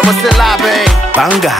Namaste Labe. Banga.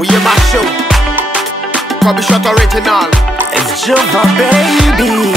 We in my show. Kobby Shot original. It's Jova, baby.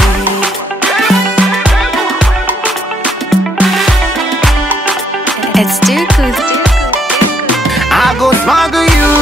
It's Dooku. I go smuggle you.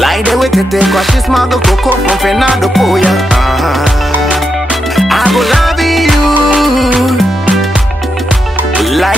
Like the way to take what she smuggle cocoa from Fernando Poya. Uh-huh. I go love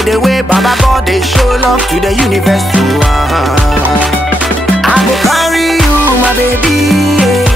Like the way Baba God they show love to the universe too. Uh-huh. I go carry you, my baby. yeah.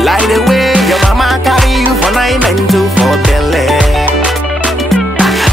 Like the way your mama carry you for nine men to for belly.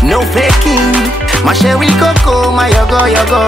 No faking, my sherry cocoa, my yogo yogo.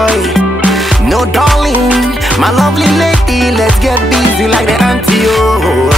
No darling, my lovely lady, let's get busy like the auntie. Oh,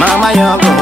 mama yogo,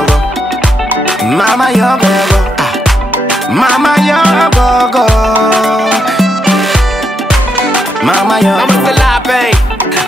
mama yogo. Mama yogo, mama Namaste yogo, Labe.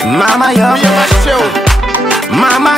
mama We in my yogo, show. mama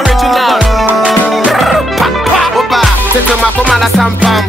Original. yogo. Pa, pa, opa. Tete makoma na sampam.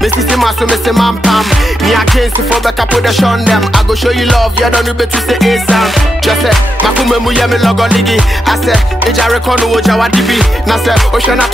Missy see my so missy man pam. Me against for better put the shun them. I go show you love, you don't need to say ASAM. Just say, makume mu ye me logo ligi. I say, eja rekono oja wa dibi. Na say, oshana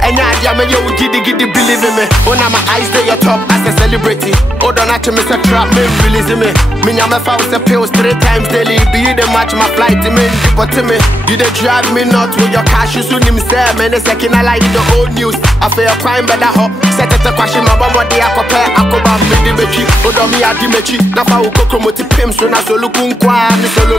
come de wa Jimmy D. Me yo giddy giddy believe in me. Ona my eyes they your top as a celebrity. Odo na to me say trap me release me. Me nyame fa say pills three times daily. Be you the match my flight to me deport me. You dey drive me nuts with your cash you soon him say man the second I like the old news. I feel crime better hop. Set it to question my mama de akope akoba me di mechi. Odo me adi mechi. Na fa ukoko moti pim so na so lukun kwa ni solo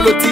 loti.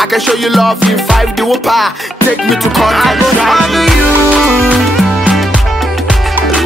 I can show you love in five the whooper. Take me to court I go drive you.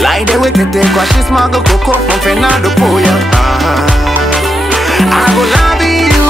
Like the way to take what she smuggle cocoa from Fernando Poya. Uh-huh. I go love you.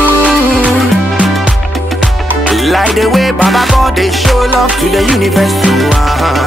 Like the way Baba God they show love to the universe too. Uh-huh.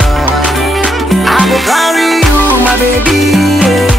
I go carry you, my baby. yeah.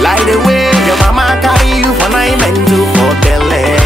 Like the way your mama carry you for nine men to for belly.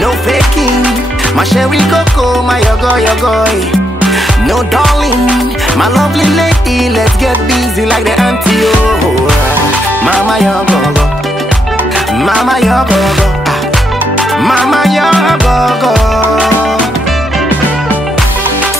No faking, my sherry cocoa, my yogo yogo. No darling, my lovely lady, let's get busy like the auntie. Oh, mama yogo, mama yogo, ah, mama yogo.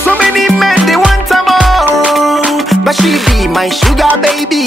So many men they want some more, but she be my sugar baby.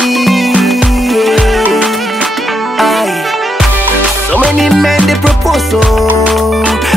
So many men they propose so,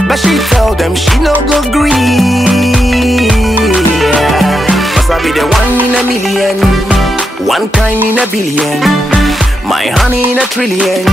but she tell them she no go green. One kind in a billion, my honey in a trillion,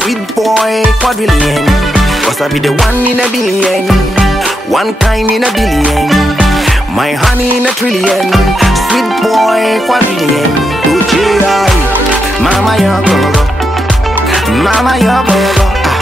sweet boy quadrillion. Must I be the one in a billion, one kind in a billion, my honey in a trillion, sweet boy quadrillion. UJI, mama yogo. Mama yo go go, ah.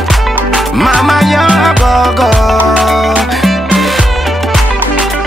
Mama yo go go,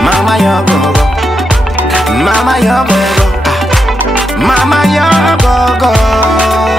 Mama yo go go, Mama yo go go, ah. Mama yo go